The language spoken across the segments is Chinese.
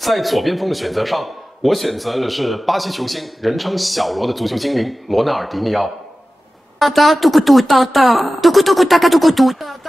在左边锋的选择上，我选择的是巴西球星，人称小罗的足球精灵罗纳尔迪尼奥。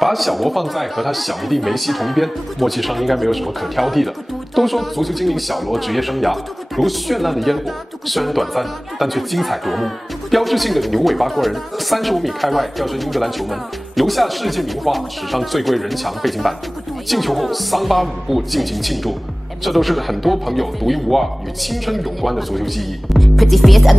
把小罗放在和他小迷弟梅西同一边，默契上应该没有什么可挑剔的。都说足球精灵小罗职业生涯如绚烂的烟火，虽然短暂，但却精彩夺目。标志性的牛尾巴过人，三十五米开外吊射英格兰球门，留下世界名画史上最贵人墙背景板。进球后桑巴舞步尽情庆祝，这都是很多朋友独一无二与青春有关的足球记忆。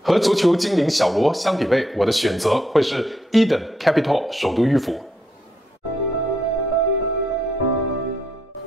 和足球精灵小罗相匹配，我的选择会是 Eden Capital 首都玉府。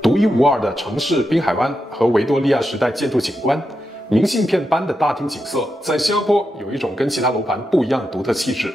独一无二的城市滨海湾和维多利亚时代建筑景观，明信片般的大厅景色，在新加坡有一种跟其他楼盘不一样的独特气质。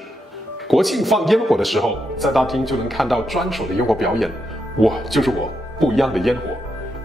国庆放烟火的时候，在大厅就能看到专属的烟火表演。我就是我，不一样的烟火。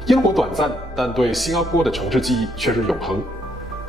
烟火短暂，但对新加坡的城市记忆却是永恒。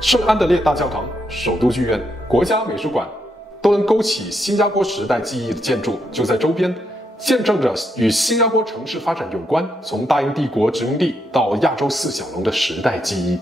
圣安德烈大教堂、首都剧院、国家美术馆，都能勾起新加坡时代记忆的建筑就在周边，见证着与新加坡城市发展有关，从大英帝国殖民地到亚洲四小龙的时代记忆。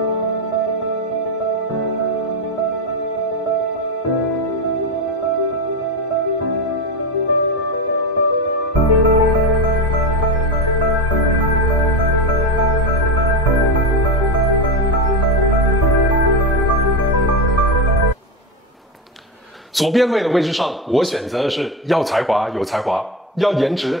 左边位的位置上，我选择的是要才华有才华，要颜值，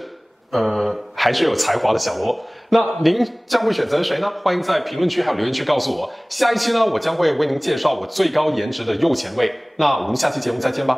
呃，还是有才华的小罗。那您将会选择谁呢？欢迎在评论区还有留言区告诉我。下一期呢，我将会为您介绍我最高颜值的右前卫。那我们下期节目再见吧。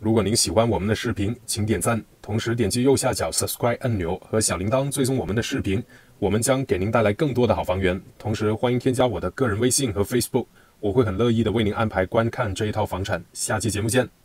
如果您喜欢我们的视频，请点赞，同时点击右下角 subscribe 按钮和小铃铛追踪我们的视频，我们将给您带来更多的好房源。同时欢迎添加我的个人微信和 Facebook。我会很乐意的为您安排观看这一套房产，下期节目见。